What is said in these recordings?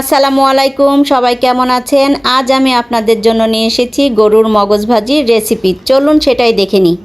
আসসালামু আলাইকুম, সবাই কেমন আছেন? আজ আমি আপনাদের জন্য নিয়ে এসেছি গরুর মগজ ভাজির রেসিপি চলুন সেটাই দেখে নিই।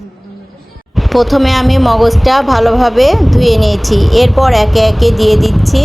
প্রথমে আমি মগজটা ভালোভাবে ধুয়ে নিয়েছি। এরপর একে একে দিয়ে দিচ্ছি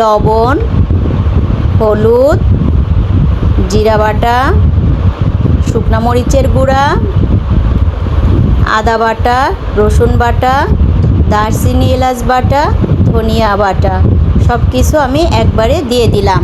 লবণ, হলুদ, জিরা বাটা, শুকনা মরিচের গুঁড়া, আদা বাটা, রসুন বাটা, দারচিনি এলাচ বাটা, ধনিয়া বাটা। সব কিছু আমি একবারে দিয়ে দিলাম।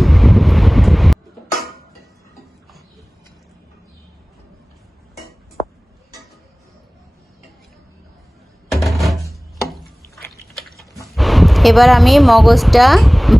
এবার আমি মগজটা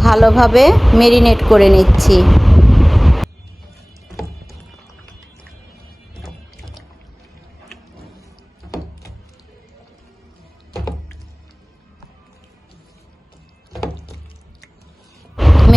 ভালোভাবে মেরিনেট করে নিচ্ছি।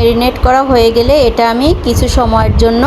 মেরিনেট করা হয়ে গেলে এটা আমি কিছু সময়ের জন্য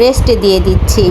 রেস্টে দিয়ে দিচ্ছি।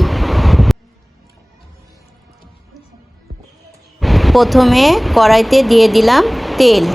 প্রথমে কড়াইতে দিয়ে দিলাম তেল।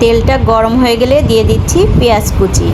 তেলটা গরম হয়ে গেলে দিয়ে দিচ্ছি পেঁয়াজ কুচি।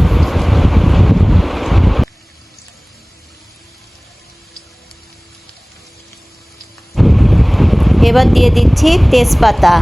এবার দিয়ে দিচ্ছি তেজপাতা।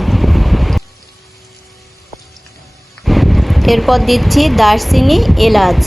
এরপর দিচ্ছি দারচিনি এলাচ।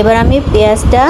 এবার আমি পেঁয়াজটা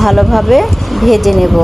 ভালোভাবে ভেজে নেব।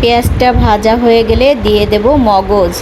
পেঁয়াজটা ভাজা হয়ে গেলে দিয়ে দেব মগজ।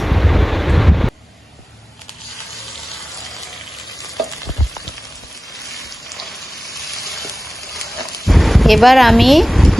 এবার আমি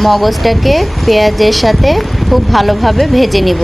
মগজটাকে পেঁয়াজের সাথে খুব ভালোভাবে ভেজে নিব।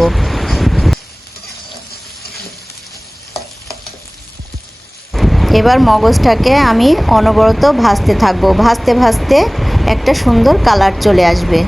এবার মগজটাকে আমি অনবরত ভাজতে থাকব। ভাজতে ভাজতে একটা সুন্দর কালার চলে আসবে।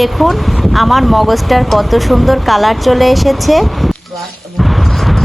দেখুন, আমার মগজটার কত সুন্দর কালার চলে এসেছে।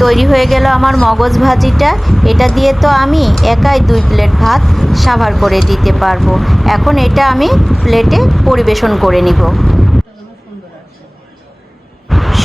তৈরি হয়ে গেল আমার মগজ ভাজিটা। এটা দিয়ে তো আমি একাই দুই প্লেট ভাত সাভার করে দিতে পারব। এখন এটা আমি প্লেটে পরিবেশন করে নিব।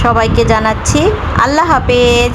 সবাইকে জানাচ্ছি। আল্লাহ হাফেজ।